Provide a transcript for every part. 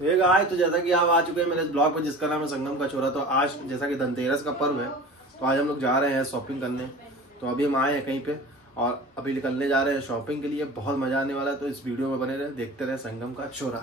तो ये गाय तो जैसा कि आप आ चुके हैं मेरे ब्लॉग पर, जिसका नाम है संगम का छोरा तो आज जैसा कि धनतेरस का पर्व है तो आज हम लोग जा रहे हैं शॉपिंग करने। तो अभी हम आए हैं कहीं पे, और अभी निकलने जा रहे हैं शॉपिंग के लिए, बहुत मज़ा आने वाला है तो इस वीडियो में बने रहे, देखते रहे संगम का छोरा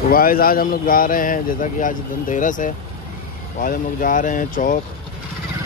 तो आज हम लोग जा रहे हैं, जैसा कि आज धनतेरस है तो आज हम लोग जा रहे हैं चौक,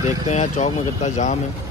देखते हैं चौक में कितना जाम है।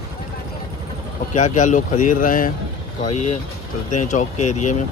और क्या क्या लोग खरीद रहे हैं? तो आइए चलते हैं चौक के एरिए में।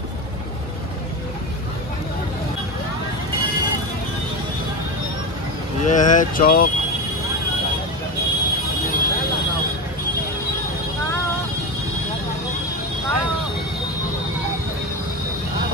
ये है चौक।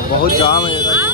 बहुत जाम है इधर।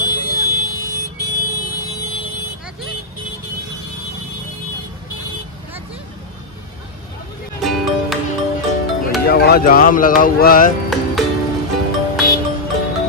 भैया बड़ा जाम लगा हुआ है।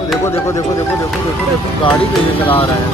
देखो देखो देखो देखो देखो देखो देखो गाड़ी कैसे चला रहे हैं।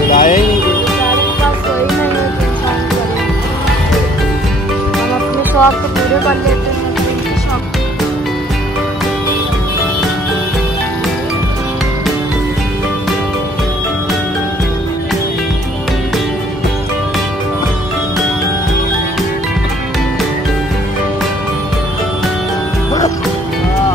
बुलाया ही नहीं है हम अपने शौक तो पूरे कर लेते हैं।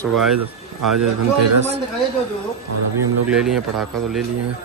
आए तो आज है धनतेरस। और अभी हम लोग ले लिए पटाखा तो ले लिए हैं।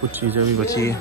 कुछ चीज़ें भी बची है।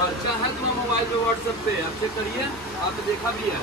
अच्छा है तुम्हारा मोबाइल पे व्हाट्सएप पे आप चेक करिए, आपने देखा भी है।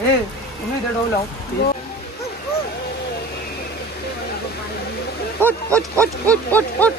ए उठ उठ उठ उठ उठ उठ।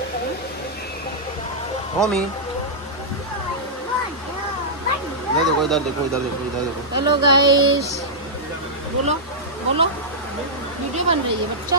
इधर देखो इधर देखो इधर देखो इधर देखो। हेलो गाइस बोलो बोलो। वीडियो बन रही है, बच्चा।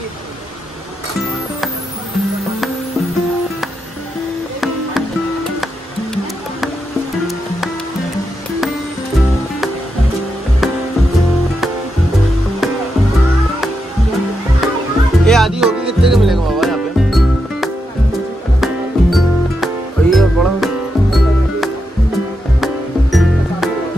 ये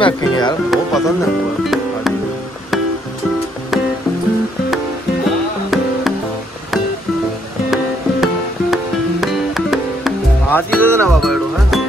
में रखेंगे यार बहुत पसंद है आज ही तो ना बाबा बैठो है